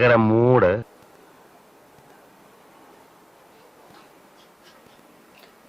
കിടക്കണ മൂട്.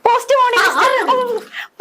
Post modernist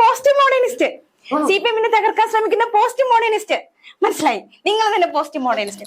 post modernist C P എമ്മിനെ തകർക്കാൻ ശ്രമിക്കുന്ന പോസ്റ്റ് മോഡേണിസ്റ്റ് മനസ്സിലായി? നിങ്ങൾ തന്നെ പോസ്റ്റ് മോഡേണിസ്റ്റ്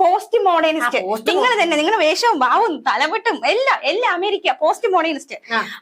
പോസ്റ്റ് മോഡേണിസ്റ്റ് നിങ്ങൾ തന്നെ നിങ്ങൾ വേഷവും ഭാവവും തലവെട്ടും എല്ലാം എല്ലാം അമേരിക്ക പോസ്റ്റ് മോഡേണിസ്റ്റ്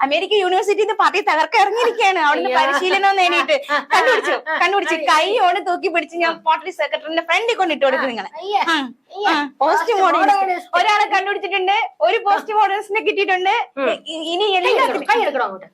അമേരിക്ക യൂണിവേഴ്സിറ്റിയിൽ പാർട്ടി തകർക്ക ഇറങ്ങിയിരിക്കുകയാണ് അവിടുന്ന്. പരിശീലനം നേടിയിട്ട് കണ്ടുപിടിച്ചു? കണ്ടുപിടിച്ചു കൈയോട് തൂക്കി പിടിച്ച് ഞാൻ പാർട്ടി സെക്രട്ടറിന്റെ ഫ്രണ്ടിൽ കൊണ്ടിട്ട് കൊടുക്കും നിങ്ങളെ. പോസ്റ്റ് മോഡേണിസ്റ്റ് ഒരാളെ കണ്ടുപിടിച്ചിട്ടുണ്ട് ഒരു പോസ്റ്റ് മോഡേണിസ്റ്റിനെ കിട്ടിയിട്ടുണ്ട്. ഇനി എല്ലാം എടുക്കണം, എല്ലാത്തിനും കൈ എടുക്കണം അങ്ങോട്ട്.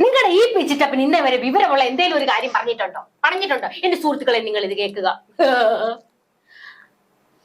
നിങ്ങളുടെ ഈ പിച്ചിട്ടപ്പൻ ഇന്നേ വരെ വിവരമുള്ള എന്തെങ്കിലും ഒരു കാര്യം പറഞ്ഞിട്ടുണ്ടോ? പറഞ്ഞിട്ടുണ്ടോ? എന്റെ സുഹൃത്തുക്കളെ നിങ്ങൾ ഇത് കേൾക്കുക.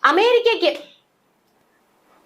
അമേരിക്കയ്ക്ക്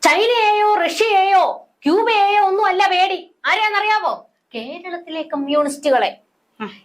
ചൈനയെയോ റഷ്യയെയോ ക്യൂബയെയോ ഒന്നും അല്ല പേടി. ആരെയാണെന്നറിയാവോ? കേരളത്തിലെ കമ്മ്യൂണിസ്റ്റുകളെ.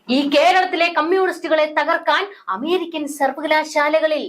ഈ കേരളത്തിലെ കമ്മ്യൂണിസ്റ്റുകളെ തകർക്കാൻ അമേരിക്കൻ സർവകലാശാലകളിൽ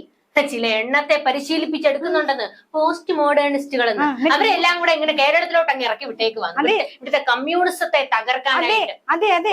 ചില എണ്ണത്തെ പരിശീലിപ്പിച്ചെടുക്കുന്നുണ്ടെന്ന് പോസ്റ്റ് മോഡേണിസ്റ്റുകൾ അവരെല്ലാം കൂടെ ഇങ്ങനെ കേരളത്തിലോട്ട് അങ്ങ് ഇറക്കി വിട്ടേക്ക് വന്നു. ഇവിടുത്തെ കമ്മ്യൂണിസത്തെ തകർക്കാൻ തകർക്കാനായിട്ട്. അതെ അതെ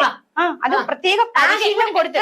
അത്. പ്രത്യേക പരിശീലനം കൊടുത്ത്.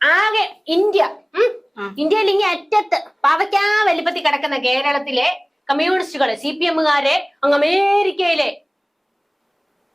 ആകെ ഇന്ത്യ. ഇന്ത്യയിൽ ഇങ്ങനെ അറ്റത്ത് പാവയ്ക്കാ വലിപ്പത്തിൽ കിടക്കുന്ന കേരളത്തിലെ കമ്മ്യൂണിസ്റ്റുകളെ സി പി എമ്മുകാരെ അങ്ങ് അമേരിക്കയിലെ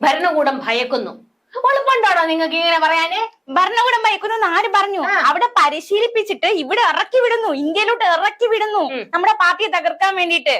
ഭരണകൂടം ഭയക്കുന്നു. എളുപ്പമുണ്ടോടോ നിങ്ങൾക്ക് ഇങ്ങനെ പറയാന്? ഭരണകൂടം ഭയക്കുന്നു ആര് പറഞ്ഞു? അവിടെ പരിശീലിപ്പിച്ചിട്ട് ഇവിടെ ഇറക്കി വിടുന്നു. ഇന്ത്യയിലോട്ട് ഇറക്കി വിടുന്നു. നമ്മുടെ പാർട്ടിയെ തകർക്കാൻ വേണ്ടിട്ട്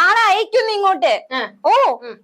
ആളെ അയക്കുന്നു ഇങ്ങോട്ട്. ഓ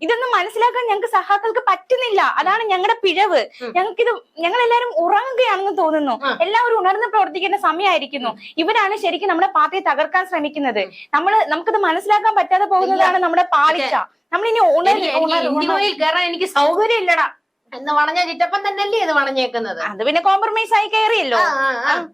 ഇതൊന്നും മനസ്സിലാക്കാൻ ഞങ്ങൾക്ക് സഹാക്കൾക്ക് പറ്റുന്നില്ല. അതാണ് ഞങ്ങളുടെ പിഴവ്. ഞങ്ങൾക്ക് ഇത് ഞങ്ങൾ എല്ലാവരും ഉറങ്ങുകയാണെന്ന് തോന്നുന്നു. എല്ലാവരും ഉണർന്ന് പ്രവർത്തിക്കേണ്ട സമയമായിരിക്കുന്നു. ഇവരാണ് ശരിക്കും നമ്മുടെ പാർട്ടിയെ തകർക്കാൻ ശ്രമിക്കുന്നത്. നമ്മൾ നമുക്കിത് മനസ്സിലാക്കാൻ പറ്റാതെ പോകുന്നതാണ് നമ്മുടെ പാളിച്ച. നമ്മളിനി ഉണർ എനിക്ക് എനിക്ക് ഉണർ- ഉണർ- ഇന്ത്യയിൽ കയറാൻ എനിക്ക് സൗകര്യം ഇല്ലടാ എന്ന് വളഞ്ഞ ചിറ്റപ്പൻ തന്നെയല്ലേ ഇത് വളഞ്ഞേക്കുന്നത്? അത് പിന്നെ കോംപ്രമൈസ് ആയി കയറിയല്ലോ.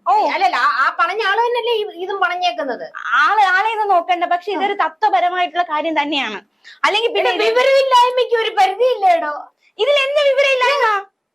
ഓ. അല്ലല്ല ആ- പറഞ്ഞ ആൾ തന്നെയല്ലേ ഇതും പറഞ്ഞേക്കുന്നത് ആൾ ആളെ ഇത് നോക്കണ്ട. പക്ഷെ ഇതൊരു തത്വപരമായിട്ടുള്ള കാര്യം തന്നെയാണ്. അല്ലെങ്കിൽ പിന്നെ വിവരമില്ലായ്മയ്ക്ക് ഒരു പരിധിയില്ലേടോ? ഇതിൽ എന്ത് വിവരമില്ലായ്മ?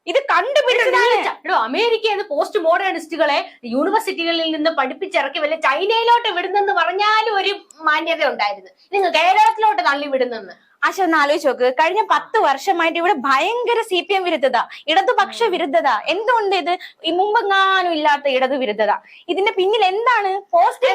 ഇത് കണ്ടുപിടിച്ചോ അമേരിക്കയിൽ പോസ്റ്റ് മോഡേണിസ്റ്റുകളെ യൂണിവേഴ്സിറ്റികളിൽ നിന്ന് പഠിപ്പിച്ചിറക്കി വല്ല ചൈനയിലോട്ട് വിടുന്നെന്ന് പറഞ്ഞാലും ഒരു മാന്യത ഉണ്ടായിരുന്നു നിങ്ങൾ കേരളത്തിലോട്ട് തള്ളി വിടുന്നെന്ന് ആശ ഒന്ന് ആലോചിച്ച് നോക്ക്. കഴിഞ്ഞ പത്ത് വർഷമായിട്ട് ഇവിടെ ഭയങ്കര സി പി എം വിരുദ്ധത ഇടതുപക്ഷ വിരുദ്ധത. എന്തുകൊണ്ട് ഇത് ഈ മുമ്പെങ്ങാനും ഇല്ലാത്ത ഇടതു വിരുദ്ധത? ഇതിന്റെ പിന്നിൽ എന്താണ്? പോസ്റ്റ്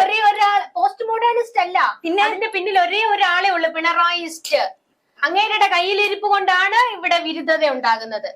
ഒരേ ഒരാൾ പോസ്റ്റ് മോഡേണിസ്റ്റ് അല്ല. പിന്നെ? അതിന്റെ പിന്നിൽ ഒരേ ഒരാളെ ഉള്ളു പിണറായിസ്റ്റ്. അങ്ങേരുടെ കയ്യിലിരിപ്പ് കൊണ്ടാണ് ഇവിടെ വിരുദ്ധത ഉണ്ടാകുന്നത്.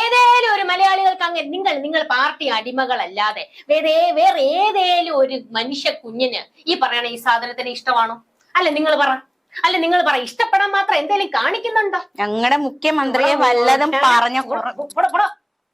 ഏതേലും ഒരു മലയാളികൾക്ക് അങ്ങ് നിങ്ങൾ നിങ്ങൾ പാർട്ടി അടിമകളല്ലാതെ വേറെ വേറെ ഏതേലും ഒരു മനുഷ്യ കുഞ്ഞിന് ഈ പറയണ ഈ സാധനത്തിന് ഇഷ്ടമാണോ? അല്ല നിങ്ങൾ പറ. അല്ല നിങ്ങൾ പറ ഇഷ്ടപ്പെടാൻ മാത്രം എന്തെങ്കിലും കാണിക്കുന്നുണ്ടോ? ഞങ്ങളുടെ മുഖ്യമന്ത്രിയെ വല്ലതും പറഞ്ഞ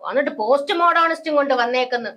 വന്നിട്ട്. പോസ്റ്റ് മോഡേണിസ്റ്റും കൊണ്ട് വന്നേക്കുന്നു.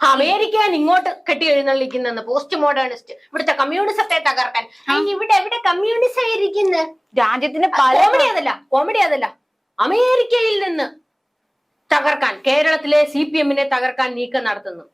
അമേരിക്കൻ ഇങ്ങോട്ട് കെട്ടി എഴുന്നള്ളിക്കുന്നെന്ന് പോസ്റ്റ് മോഡേണിസ്റ്റ് ഇവിടുത്തെ കമ്മ്യൂണിസത്തെ തകർക്കാൻ ഇവിടെ എവിടെ കമ്മ്യൂണിസം ഇരിക്കുന്നത് രാജ്യത്തിന് കോമഡി അതല്ല കോമഡി അതല്ല. അമേരിക്കയിൽ നിന്ന് തകർക്കാൻ കേരളത്തിലെ സി പി എമ്മിനെ തകർക്കാൻ നീക്കം നടത്തുന്നു.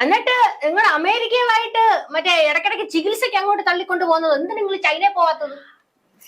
എന്നിട്ട് നിങ്ങൾ അമേരിക്കയുമായിട്ട് മറ്റേ ഇടക്കിടക്ക് ചികിത്സയ്ക്ക് അങ്ങോട്ട് തള്ളിക്കൊണ്ട് പോകുന്നത് എന്ത് നിങ്ങൾ ചൈന പോവാത്തത്?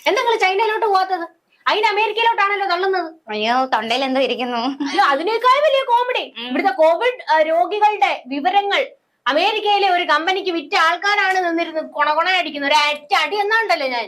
എന്താ നിങ്ങൾ ചൈനയിലോട്ട് പോവാത്തത്? അതിന് അമേരിക്കയിലോട്ടാണല്ലോ തള്ളുന്നത്. അയ്യോ തൊണ്ടയിൽ എന്തോ ഇരിക്കുന്നു. അയ്യോ അതിനേക്കാൾ വലിയ കോമഡി ഇവിടുത്തെ കോവിഡ് രോഗികളുടെ വിവരങ്ങൾ. അമേരിക്കയിലെ ഒരു കമ്പനിക്ക് വിറ്റ ആൾക്കാരാണ് നിന്നിരുന്നത് കൊണകൊണ അടിക്കുന്നത് ഒരു അറ്റ അടി എന്നാണ്ടല്ലോ ഞാൻ.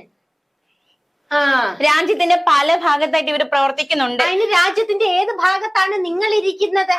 രാജ്യത്തിന്റെ പല ഭാഗത്തായിട്ട് ഇവർ പ്രവർത്തിക്കുന്നുണ്ട്. അതിന് രാജ്യത്തിന്റെ ഏത് ഭാഗത്താണ് നിങ്ങൾ ഇരിക്കുന്നത്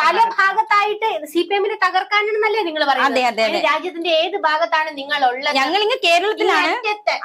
പല ഭാഗത്തായിട്ട് സി പി എമ്മിനെ തകർക്കാനെന്നല്ലേ നിങ്ങൾ പറയുന്നത്? അതെ, അതെ. രാജ്യത്തിന്റെ ഏത് ഭാഗത്താണ് നിങ്ങൾ ഉള്ളത് ഞങ്ങൾ ഇങ്ങ് കേരളത്തിലാണ്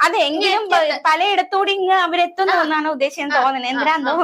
അതെ എങ്കിലും പലയിടത്തോടെ ഇങ്ങ് അവരെത്തുന്നു എന്നാണ് ഉദ്ദേശം തോന്നുന്നത് എന്തിനാന്നോ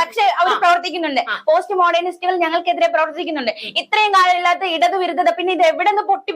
പക്ഷെ അവർ പ്രവർത്തിക്കുന്നുണ്ട്. പോസ്റ്റ് മോഡേണിസ്റ്റുകൾ ഞങ്ങൾക്കെതിരെ പ്രവർത്തിക്കുന്നുണ്ട്. ഇത്രയും കാലമില്ലാത്ത ഇടതു വിരുദ്ധത പിന്നെ ഇത് എവിടെ നിന്ന് പൊട്ടി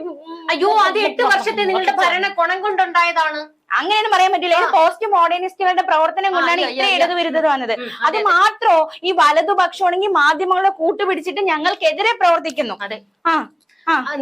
അയ്യോ അത് എട്ട് വർഷത്തെ നിങ്ങളുടെ ഭരണ കൊണം കൊണ്ടുണ്ടായതാണ്. അങ്ങനെയൊന്നും പറയാൻ പറ്റില്ല. ഇത് പോസ്റ്റ് മോഡേണിസ്റ്റുകളുടെ പ്രവർത്തനം കൊണ്ടാണ് ഇത്ര ഇടത് ഇടതു വിരുദ്ധത വന്നത്. അത് മാത്രോ ഈ വലതുപക്ഷമാണെങ്കിൽ മാധ്യമങ്ങളെ കൂട്ടുപിടിച്ചിട്ട് ഞങ്ങൾക്കെതിരെ പ്രവർത്തിക്കുന്നു.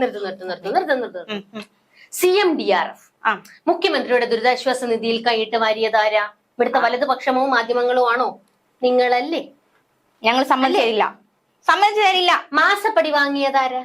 നിർത്ത് നിർത്ത് നിർത്ത് നിർത്ത് നിർത്ത്. C M D R F. മുഖ്യമന്ത്രിയുടെ ദുരിതാശ്വാസ നിധിയിൽ കൈയിട്ട് വാരിയതാരാ ഇവിടുത്തെ വലതുപക്ഷമോ മാധ്യമങ്ങളോ ആണോ നിങ്ങളല്ലേ? ഞങ്ങൾ സമ്മതിച്ചില്ല സമ്മതിച്ചു തരില്ല മാസപ്പടി വാങ്ങിയതാരാ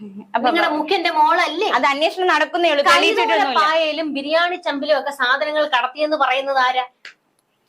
നിങ്ങളുടെ മുഖ്യന്റെ മോളല്ലേ? അത് അന്വേഷണം നടക്കുന്ന ഉള്ളൂ തെളിയിച്ചിട്ടൊന്നുമില്ല ബിരിയാണി ചമ്പിലും ഒക്കെ സാധനങ്ങൾ കടത്തിയെന്ന് പറയുന്നത് ആരാ?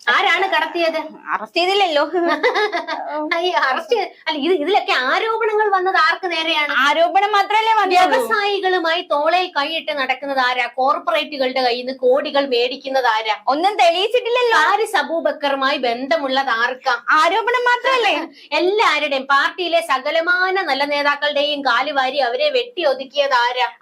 ആരാണ് കടത്തിയത്? അറസ്റ്റ് ചെയ്തില്ലല്ലോ. അറസ്റ്റ് അല്ല ഇത് ഇതിലൊക്കെ ആരോപണങ്ങൾ വന്നത് ആർക്ക് നേരെയാണ്? ആരോപണം മാത്രമല്ലേ വ്യവസായികളുമായി തോളയിൽ കൈയിട്ട് നടക്കുന്നത് ആരാ? കോർപ്പറേറ്റുകളുടെ കയ്യിൽ നിന്ന് കോടികൾ മേടിക്കുന്നത് ആരാ? ഒന്നും തെളിയിച്ചിട്ടില്ലല്ലോ. ആര് സബൂബക്കറുമായി ബന്ധമുള്ളത് ആർക്കാ? ആരോപണം മാത്രമല്ലേ? എല്ലാവരുടെയും പാർട്ടിയിലെ സകലമാന നല്ല നേതാക്കളുടെയും കാലുവാരി അവരെ വെട്ടി ഒതുക്കിയത് ആരാ?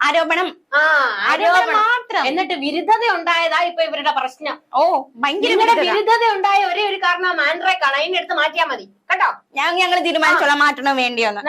ആരോപണം ആ ആരോപണം മാത്രം. എന്നിട്ട് വിരുദ്ധത ഉണ്ടായതാ ഇപ്പൊ ഇവരുടെ പ്രശ്നം. ഓ ഭയങ്കര ഇവരുടെ വിരുദ്ധത. ഉണ്ടായ ഒരേ ഒരു കാരണം ആൻഡ്രേക്കാണ് അതിനെടുത്ത് മാറ്റിയാ മതി. കേട്ടോ? ഞാൻ ഞങ്ങൾ തീരുമാനിച്ചോളാം മാറ്റണം വേണ്ടിയൊന്ന്.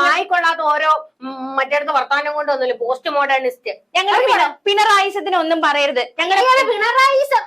വായിക്കൊള്ളാത്ത ഓരോ മറ്റേടത്ത് വർത്താനം കൊണ്ടൊന്നുമില്ല പോസ്റ്റ് മോഡേണിസ്റ്റ് ഞങ്ങൾ പിണറായിസത്തിന് ഒന്നും പറയരുത്. ഞങ്ങളുടെ പിണറായിസം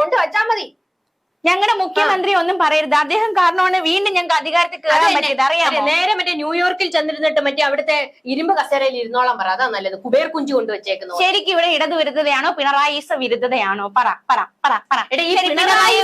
കൊണ്ടുവച്ചാ മതി. ഞങ്ങളുടെ മുഖ്യമന്ത്രി ഒന്നും പറയരുത്. അദ്ദേഹം കാരണമാണ് വീണ്ടും ഞങ്ങൾക്ക് അധികാരത്തിൽ കയറാൻ പറ്റിയത്. നേരെ മറ്റേ ന്യൂയോർക്കിൽ ചെന്നിരുന്നിട്ട് മറ്റേ അവിടുത്തെ ഇരുമ്പ് കസേരയിൽ ഇരുന്നോളാം പറ. അതാ നല്ലത്. കുബേർ കുഞ്ചു കൊണ്ടുവച്ചേക്കുന്നു ശരിക്കും ഇവിടെ ഇടതു വിരുദ്ധതയാണോ പിണറായി വിരുദ്ധതയാണോ? പറ പറ പറ പറ. പിണറായി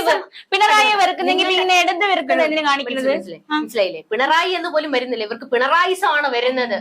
പിണറായി വെറുക്കുന്നെങ്കിൽ പിന്നെ ഇടത് വെറുക്കുന്നതിന് കാണിക്കുന്നത്? മനസ്സിലായില്ലേ? പിണറായി എന്ന് പോലും വരുന്നില്ല. ഇവർക്ക് പിണറായിസമാണ് വരുന്നത്.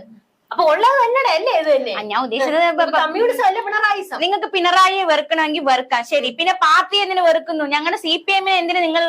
അപ്പൊ ഉള്ളത് തന്നെ അല്ലേ ഇത് തന്നെ? ഞാൻ ഉദ്ദേശിച്ചത് കമ്മ്യൂണിസം അല്ലേ പിണറായിസം നിങ്ങൾക്ക് പിണറായിയെ വെറുക്കണമെങ്കിൽ വെറുക്കാം. ശരി പിന്നെ പാർട്ടി എന്തിനു വെറുക്കുന്നു? ഞങ്ങളുടെ സി പി എമ്മിനെ എന്തിനു നിങ്ങൾ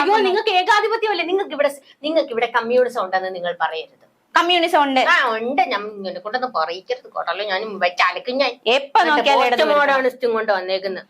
അയ്യോ നിങ്ങൾക്ക് ഏകാധിപത്യമല്ലേ? നിങ്ങൾക്ക് ഇവിടെ നിങ്ങൾക്ക് ഇവിടെ കമ്മ്യൂണിസം ഉണ്ടെന്ന് നിങ്ങൾ പറയരുത്. കമ്മ്യൂണിസം ഉണ്ട്. ആ ഉണ്ട്. ഞാൻ ഇങ്ങനെ കൊണ്ടൊന്ന് പറയിക്കരുത് കേട്ടല്ലോ ഞാൻ വെച്ചലക്കും ഞാൻ. എപ്പൊ നോക്കിയാലും. മോഡേണിസ്റ്റും കൊണ്ട് വന്നേക്കുന്നത്.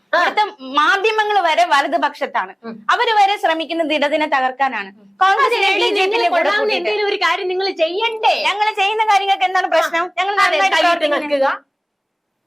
മാധ്യമങ്ങൾ വരെ വലതുപക്ഷത്താണ്. പക്ഷത്താണ് അവർ വരെ ശ്രമിക്കുന്നത് ഇടതിനെ തകർക്കാനാണ്. Congress B J. എന്തെങ്കിലും ഒരു കാര്യം നിങ്ങൾ ചെയ്യണ്ടേ? ഞങ്ങൾ ചെയ്യുന്ന കാര്യങ്ങൾക്ക് എന്താണ് പ്രശ്നം? ഞങ്ങൾ അതെ, നന്നായിട്ട് കൈയിട്ട് പ്രവർത്തിക്കുന്നു. നിൽക്കുക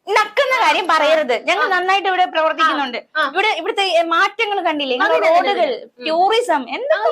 നക്കുന്ന കാര്യം പറയരുത്. ഞങ്ങൾ നന്നായിട്ട് ഇവിടെ പ്രവർത്തിക്കുന്നുണ്ട്. ഇവിടെ ഇവിടുത്തെ മാറ്റങ്ങൾ കണ്ടില്ലേ? റോഡുകൾ ടൂറിസം എന്തൊക്കെ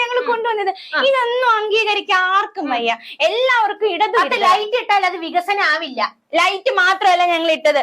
ഞങ്ങൾ കൊണ്ടുവന്നത്. ഇതൊന്നും അംഗീകരിക്കാൻ ആർക്കും വയ്യ. എല്ലാവർക്കും ഇടതു ലൈറ്റ് ഇട്ടാൽ അത് വികസനം ആവില്ല ലൈറ്റ് മാത്രമല്ല ഞങ്ങൾ ഇട്ടത്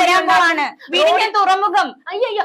വരാൻ പോവാണ്. വീടിന്റെ തുറമുഖം. അയ്യോ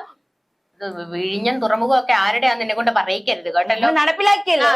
വിഴിഞ്ഞൻ തുറമുഖം ഒക്കെ ആരുടെയാന്ന് എന്നെ കൊണ്ട് പറയിക്കരുത് കേട്ടല്ലോ നടപ്പിലാക്കിയല്ലോ.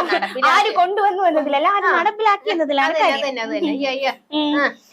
ആര് കൊണ്ടുവന്നു എന്നതിലല്ല ആര് നടപ്പിലാക്കി എന്നതിലാണ്.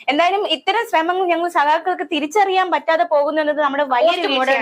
എന്തായാലും ഇത്തരം ശ്രമങ്ങൾ ഞങ്ങൾ സഖാക്കൾക്ക് തിരിച്ചറിയാൻ പറ്റാതെ പോകുന്നു എന്നത് നമ്മുടെ വലിയൊരു പോസ്റ്റ്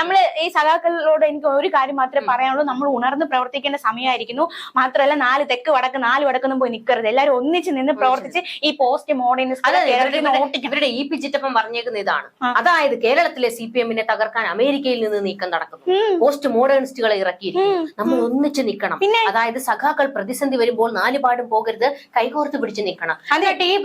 നമ്മൾ ഈ സഖാക്കളോട് എനിക്ക് ഒരു കാര്യം മാത്രമേ പറയാനുള്ളൂ. നമ്മൾ ഉണർന്ന് പ്രവർത്തിക്കേണ്ട സമയമായിരിക്കുന്നു. മാത്രമല്ല നാല് തെക്ക് വടക്ക് നാല് വടക്കൊന്നും പോയി നിൽക്കരുത് എല്ലാവരും ഒന്നിച്ച് നിന്ന് പ്രവർത്തിച്ച് ഈ പോസ്റ്റ് മോഡേണിസ്റ്റ് ഇവരുടെ- ഈ ഇവരുടെ- ഓട്ടിക്കണം ഇവരുടെ ഇ പി ചിറ്റപ്പം പറഞ്ഞേക്കുന്ന ഇതാണ് അതായത് കേരളത്തിലെ സി പി എമ്മിനെ തകർക്കാൻ അമേരിക്കയിൽ നിന്ന് നീക്കം നടക്കുന്നു. പോസ്റ്റ് മോഡേണിസ്റ്റുകളെ ഇറക്കിയിരിക്കുന്നു. നമ്മൾ ഒന്നിച്ച് നിൽക്കണം. അതായത് സഖാക്കൾ പ്രതിസന്ധി വരുമ്പോൾ നാലുപാടും പോകരുത്. കൈകോർത്ത് പിടിച്ച് നിൽക്കണം. എന്നിട്ട് ഈ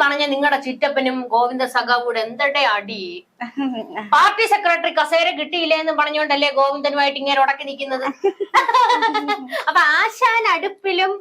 പറഞ്ഞ നിങ്ങളുടെ ചിറ്റപ്പനും ഗോവിന്ദ സഖാവൂടെ എന്തടെ അടി? പാർട്ടി സെക്രട്ടറി കസേര കിട്ടിയില്ലേ എന്ന് പറഞ്ഞുകൊണ്ടല്ലേ ഗോവിന്ദനുമായിട്ട് ഇങ്ങനെ ഉടക്കി നിൽക്കുന്നത്? അപ്പൊ ആശാൻ അടുപ്പിലും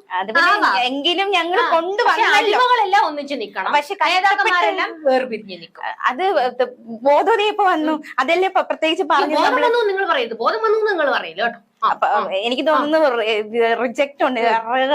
എങ്കിലും ഞങ്ങൾ കൊണ്ടുവന്നല്ലോ ഒന്നിച്ച് നിൽക്കണം. പക്ഷെ നേതാക്കന്മാരെല്ലാം വേർപിരിഞ്ഞ് നിൽക്കും. അത് ബോധോദയം ഇപ്പൊ വന്നു. അതല്ലേ പ്രത്യേകിച്ച് പറഞ്ഞു നിങ്ങൾ പറയുന്നത് ബോധം വന്നു നിങ്ങൾ പറയില്ല കേട്ടോ. എനിക്ക് തോന്നുന്നു റിജക്റ്റ് ഉണ്ട്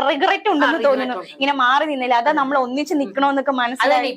റിഗ്രറ്റ് ഉണ്ടെന്ന് തോന്നുന്നു. ഇങ്ങനെ മാറി നിന്നില്ല. അതാ നമ്മൾ ഒന്നിച്ച് നിക്കണോന്നൊക്കെ മനസ്സിലായി.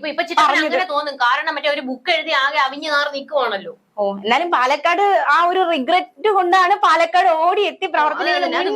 തോന്നും. കാരണം മറ്റേ ഒരു ബുക്ക് എഴുതി ആകെ അവിഞ്ഞു നാറ് നിക്കുവാണല്ലോ. ഓ എന്നാലും പാലക്കാട് ആ ഒരു റിഗ്രറ്റ് കൊണ്ടാണ് പാലക്കാട് ഓടി എത്തി പ്രവർത്തനങ്ങൾ.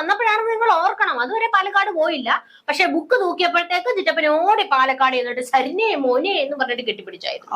വന്നപ്പോഴാണ് നിങ്ങൾ ഓർക്കണം. അതുവരെ പാലക്കാട് പോയില്ല. പക്ഷെ ബുക്ക് നോക്കിയപ്പോഴത്തേക്ക് ചിറ്റപ്പൻ ഓടി പാലക്കാട് എന്നിട്ട് സരിനെ മോനെ എന്ന് പറഞ്ഞിട്ട് കെട്ടിപ്പിടിച്ചായിരുന്നു.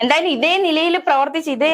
എന്തായാലും ഇതേ നിലയിൽ പ്രവർത്തിച്ച് ഇതേ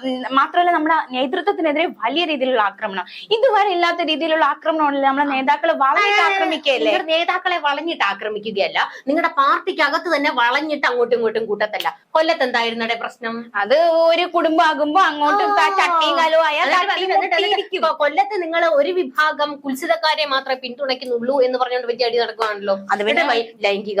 മാത്രമല്ല നമ്മുടെ നേതൃത്വത്തിനെതിരെ വലിയ രീതിയിലുള്ള ആക്രമണം. ഇതുവരെ ഇല്ലാത്ത രീതിയിലുള്ള ആക്രമണമല്ല നമ്മുടെ നേതാക്കളെ വളഞ്ഞിട്ട് ആക്രമിക്കുകയല്ലേ? നേതാക്കളെ വളഞ്ഞിട്ട് ആക്രമിക്കുകയല്ല. നിങ്ങളുടെ പാർട്ടിക്കകത്ത് തന്നെ വളഞ്ഞിട്ട് അങ്ങോട്ടും ഇങ്ങോട്ടും കൂട്ടത്തല്ല. കൊല്ലത്ത് എന്തായിരുന്നടെ പ്രശ്നം? അത് ഒരു കുടുംബമാകുമ്പോ അങ്ങോട്ടും. ചട്ടിയും കലോ ആയാൽ എന്നിട്ട് തട്ടി എന്നിട്ട് എന്നിട്ട് മുട്ടിയിരിക്കും. ഇപ്പൊ കൊല്ലത്ത് നിങ്ങൾ ഒരു വിഭാഗം കുൽസിതക്കാരെ മാത്രമേ പിന്തുണയ്ക്കുന്നുള്ളൂ എന്ന് പറഞ്ഞുകൊണ്ട് വലിയ അടി നടക്കുകയാണല്ലോ അത് പിന്നെ എന്നിട്ട് വൈ- ലൈംഗിക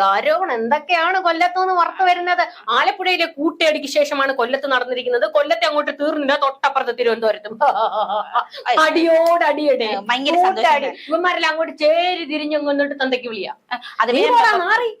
ആരോപണം എന്തൊക്കെയാണ് കൊല്ലത്തുനിന്ന് നിന്ന് പുറത്തു വരുന്നത്? ആലപ്പുഴയിലെ കൂട്ടയടിക്ക് ശേഷമാണ് കൊല്ലത്ത് നടന്നിരിക്കുന്നത്. കൊല്ലത്തെ അങ്ങോട്ട് തീർന്നില്ല. തൊട്ടപ്പുറത്ത് തിരുവനന്തപുരത്തും. അടിയോട് ഇവന്മാരെല്ലാം അങ്ങോട്ട് ചേരി തിരിഞ്ഞങ്ങോട്ട് തന്തയ്ക്ക് വിളിയാ. നീ ഓടാ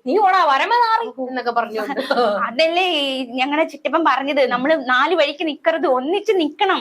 നീ ഓടാ വരമ നാറി എന്നൊക്കെ പറഞ്ഞു അതല്ലേ ഞങ്ങളെ ഞങ്ങളുടെ ചിറ്റപ്പൻ പറഞ്ഞത്. നമ്മൾ നാല് വഴിക്ക് നിക്കരുത്. ഒന്നിച്ച് നിക്കണം.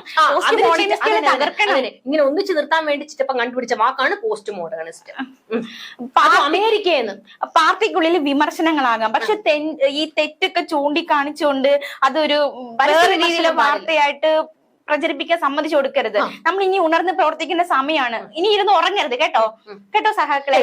തകർക്കണം. ഇങ്ങനെ ഒന്നിച്ച് നിർത്താൻ വേണ്ടി ചുറ്റപ്പം കണ്ടുപിടിച്ച വാക്കാണ് പോസ്റ്റ് മോഡേണിസ്റ്റ് അമേരിക്കയെന്ന് പാർട്ടിക്കുള്ളിൽ വിമർശനങ്ങളാകാം. പക്ഷെ ഈ തെറ്റൊക്കെ ചൂണ്ടിക്കാണിച്ചുകൊണ്ട് അതൊരു വേറെ രീതിയിലെ. വാർത്തയായിട്ട് പ്രചരിപ്പിക്കാൻ സമ്മതിച്ചു കൊടുക്കരുത് നമ്മൾ ഇനി ഉണർന്ന് പ്രവർത്തിക്കുന്ന സമയമാണ് ഇനി ഇരുന്ന് ഉറങ്ങരുത് കേട്ടോ. കേട്ടോ സഹാക്കളെ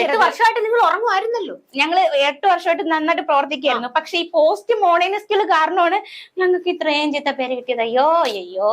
എട്ട് വർഷമായിട്ട് നിങ്ങൾ ഉറങ്ങുമായിരുന്നല്ലോ. ഞങ്ങൾ എട്ട് വർഷമായിട്ട് നന്നായിട്ട് പ്രവർത്തിക്കായിരുന്നു പക്ഷെ ഈ പോസ്റ്റ് മോഡേണിസ്റ്റുകൾ കാരണമാണ് ഞങ്ങൾക്ക് ഇത്രയും ചീത്ത പേര് കിട്ടിയത്. അയ്യോ അയ്യോ.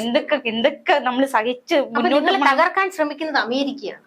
എന്തൊക്കെ എന്തൊക്കെ നമ്മൾ സഹിച്ച് മുന്നോട്ട് തകർക്കാൻ ശ്രമിക്കുന്നത് അമേരിക്കയാണ്.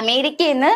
അമേരിക്കയിൽ നിന്ന്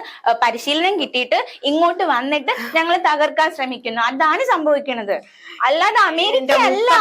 പരിശീലനം കിട്ടിയിട്ട് ഇങ്ങോട്ട് വന്നിട്ട് ഞങ്ങൾ തകർക്കാൻ ശ്രമിക്കുന്നു. അതാണ് സംഭവിക്കുന്നത് അല്ലാതെ അമേരിക്ക അല്ല.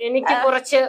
എനിക്ക് കുറച്ച്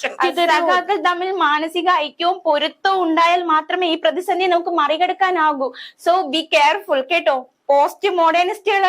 സഖാക്കൾ തമ്മിൽ മാനസിക ഐക്യവും പൊരുത്തവും ഉണ്ടായാൽ മാത്രമേ ഈ പ്രതിസന്ധി നമുക്ക് മറികടക്കാനാകൂ. സോ ബി കെയർഫുൾ കേട്ടോ. പോസ്റ്റ് മോഡേണിസ്റ്റുകൾ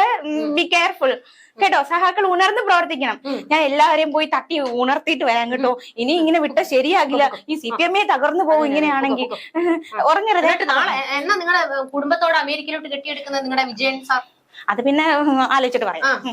ബി കെയർഫുൾ കേട്ടോ? സഹാക്കൾ ഉണർന്ന് പ്രവർത്തിക്കണം. ഞാൻ എല്ലാവരെയും പോയി തട്ടി ഉണർത്തിയിട്ട് വരാൻ കേട്ടോ. ഇനി ഇങ്ങനെ വിട്ട ശരിയാകില്ല. ഈ സി പി എം എ തകർന്നു പോകും ഇങ്ങനെയാണെങ്കിൽ. ഉറങ്ങരുത്. നാളെ എന്നാ നിങ്ങളുടെ കുടുംബത്തോട് അമേരിക്കയിലോട്ട് കെട്ടിയെടുക്കുന്നത് നിങ്ങളുടെ വിജയൻ സാർ? അത് പിന്നെ ആലോചിച്ചിട്ട് പറയാം.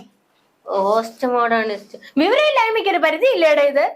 പോസ്റ്റ് മോഡേണിസ്റ്റ് വിവരമില്ലായ്മയ്ക്ക് ഒരു പരിധിയില്ലേടെ ഇത്.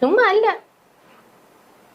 ചുമ്മാ അല്ല.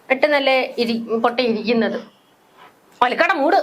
പെട്ടെന്ന് നല്ല ഇരി പൊട്ട ഇരിക്കുന്നത്. ഒലക്കട മൂട്.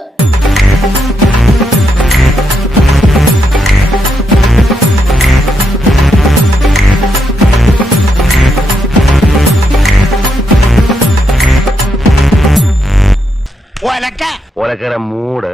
ഒലക്കര മൂട്.